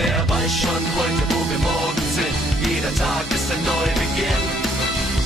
Wer weiß schon heute, wo wir morgen sind? Jeder Tag ist ein Neubeginn.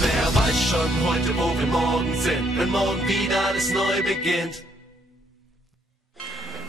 Wer weiß schon heute, wo wir morgen sind? Wenn morgen wieder alles neu beginnt.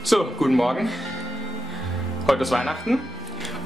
So, guten Morgen. Heute ist Weihnachten.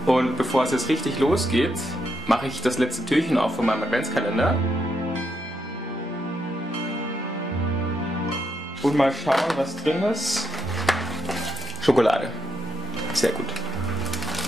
Und bevor es jetzt richtig losgeht, mache ich das letzte Türchen auf von meinem Adventskalender. Und mal schauen, was drin ist. Schokolade. Sehr gut.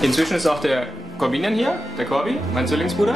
Inzwischen ist auch der Corbinian hier, der Corby, mein Zwillingsbruder.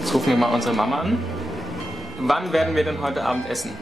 Jetzt rufen wir mal unsere Mama an. Wann werden wir denn heute Abend essen?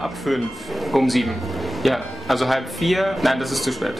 Ab fünf. Um sieben. Ja, also halb vier. Nein, das ist zu spät.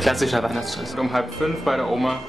Klassischer Weihnachtsstress. Um halb fünf bei der Oma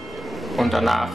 und danach,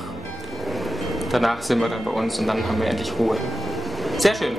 danach sind wir dann bei uns und dann haben wir endlich Ruhe. Sehr schön.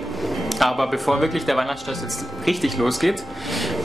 Aber bevor wirklich der Weihnachtsstress jetzt richtig losgeht,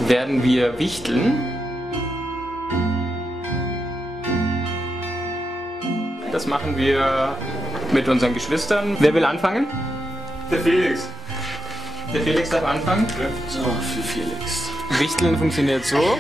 werden wir wichteln. Das machen wir mit unseren Geschwistern. Wer will anfangen? Der Felix. Der Felix darf anfangen. So, für Felix. Wichteln funktioniert so.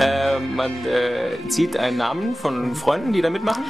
Äh, man äh, zieht einen Namen von Freunden, die da mitmachen.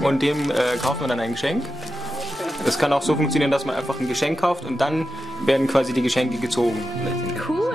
Und dem äh, kauft man dann ein Geschenk. Das kann auch so funktionieren, dass man einfach ein Geschenk kauft und dann werden quasi die Geschenke gezogen. Cool.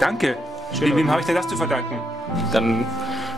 Danke. Schön. Wem habe ich denn das zu verdanken? Dann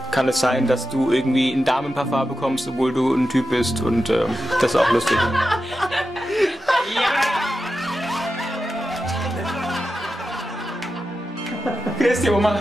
kann es sein, dass du irgendwie ein Damenparfum bekommst, obwohl du ein Typ bist und äh, das ist auch lustig. Grüß dich, Oma.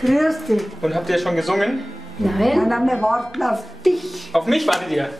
Grüß dich. Und habt ihr schon gesungen? Nein. Dann wir warten auf dich. Auf mich wartet ihr.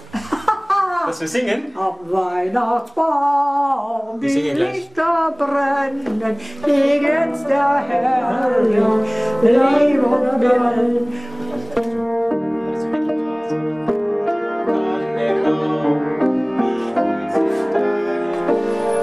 Dass wir singen? Am Weihnachtsbaum Wir die singen gleich. Lichter brennen, liegen's der Herrlich, Lieb und Welt.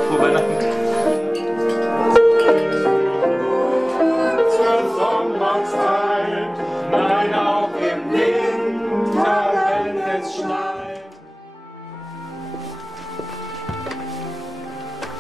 Frohe Weihnachten.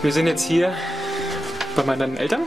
Wir sind jetzt hier bei meinen Eltern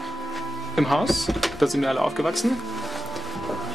im Haus. Da sind wir alle aufgewachsen.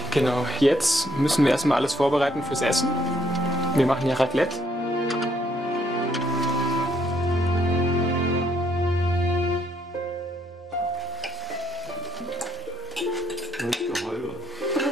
Genau, jetzt müssen wir erstmal alles vorbereiten fürs Essen. Wir machen ja Raclette.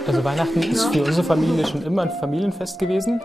Also Weihnachten ist für unsere Familie schon immer ein Familienfest gewesen.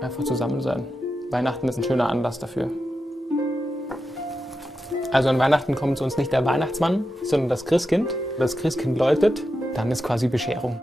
Einfach zusammen sein. Weihnachten ist ein schöner Anlass dafür. Also an Weihnachten kommt zu uns nicht der Weihnachtsmann, sondern das Christkind. Das Christkind läutet, dann ist quasi Bescherung.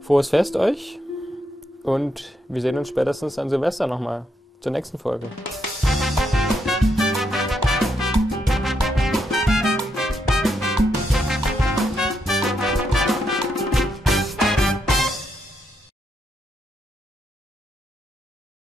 Frohes Fest euch und wir sehen uns spätestens an Silvester nochmal zur nächsten Folge.